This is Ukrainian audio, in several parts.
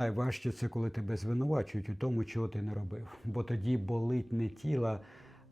Найважче це коли тебе звинувачують у тому, чого ти не робив. Бо тоді болить не тіла,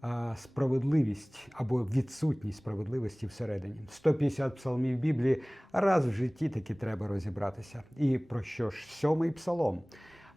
а справедливість або відсутність справедливості всередині. 150 псалмів Біблії раз в житті таки треба розібратися. І про що ж сьомий псалом?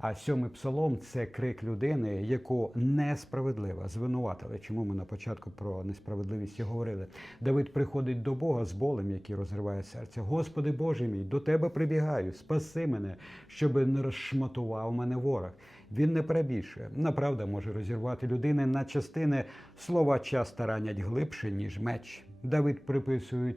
А сьомий псалом це крик людини, яку несправедливо звинуватили. Чому ми на початку про несправедливість і говорили? Давид приходить до Бога з болем, який розриває серце. Господи Боже мій, до тебе прибігаю, спаси мене, щоб не розшматував мене ворог. Він не перебільшує. Направда може розірвати людини на частини. Слова часто ранять глибше, ніж меч. Давид приписують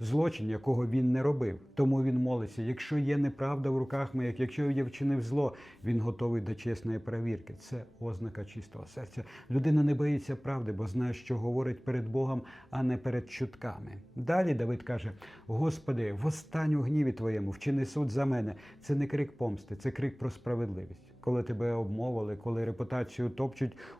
злочин, якого він не робив. Тому він молиться. Якщо є неправда в руках моїх, якщо я вчинив зло, він готовий до чесної перевірки. Це ознака чистого серця. Людина не боїться правди, бо знає, що говорить перед Богом, а не перед чутками. Далі Давид каже: Господи, в останню гніві твоєму вчини суд за мене. Це не крик помсти, це крик про справедливість. Коли тебе обмовили, коли репутацію топчуть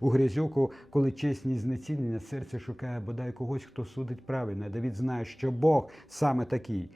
у грязюку, коли чесність знецінення, серце шукає бодай когось, хто судить правильно. Давід знає, що Бог саме такий.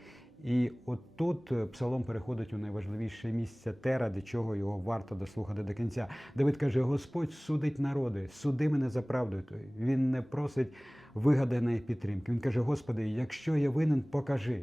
І от тут е, псалом переходить у найважливіше місце те, ради чого його варто дослухати до кінця. Давид каже: Господь судить народи, суди мене за правдою. Він не просить вигаданої підтримки. Він каже: Господи, якщо я винен, покажи.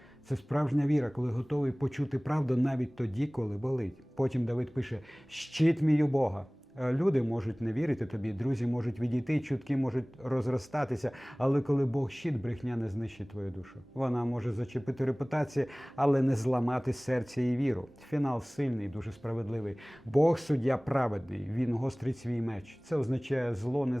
Це справжня віра, коли готовий почути правду навіть тоді, коли болить. Потім Давид пише: Щит мій у Бога. Е, Люди можуть не вірити тобі, друзі можуть відійти, чутки можуть розростатися. Але коли Бог щит, брехня не знищить твою душу. Вона може зачепити репутацію, але не зламати серце і віру. Фінал сильний, дуже справедливий. Бог суддя праведний, він гострить свій меч. Це означає, зло не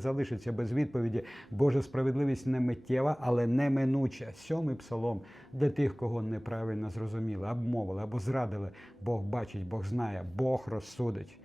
залишиться без відповіді. Божа справедливість не миттєва, але неминуча. Сьомий псалом для тих, кого неправильно зрозуміли, обмовили або зрадили. Бог бачить, Бог знає, Бог розсудить.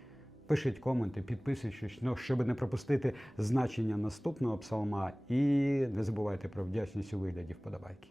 Пишіть коменти, підписуйтесь, ну, щоб не пропустити значення наступного псалма. І не забувайте про вдячність у вигляді вподобайки.